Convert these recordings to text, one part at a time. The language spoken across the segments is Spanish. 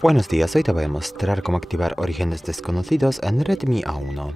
Buenos días, hoy te voy a mostrar cómo activar orígenes desconocidos en Redmi A1.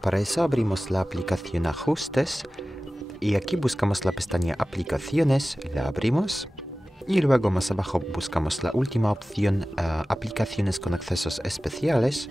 Para eso abrimos la aplicación Ajustes y aquí buscamos la pestaña Aplicaciones, la abrimos y luego más abajo buscamos la última opción uh, Aplicaciones con accesos especiales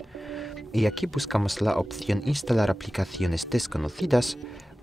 y aquí buscamos la opción Instalar aplicaciones desconocidas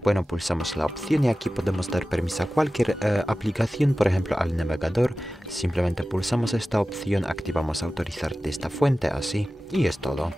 bueno, pulsamos la opción y aquí podemos dar permiso a cualquier uh, aplicación, por ejemplo al navegador. Simplemente pulsamos esta opción, activamos autorizar de esta fuente, así, y es todo.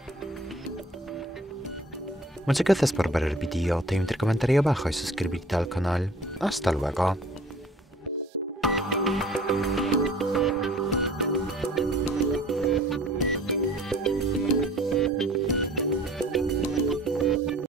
Muchas gracias por ver el vídeo, te a comentario abajo y suscribirte al canal. Hasta luego.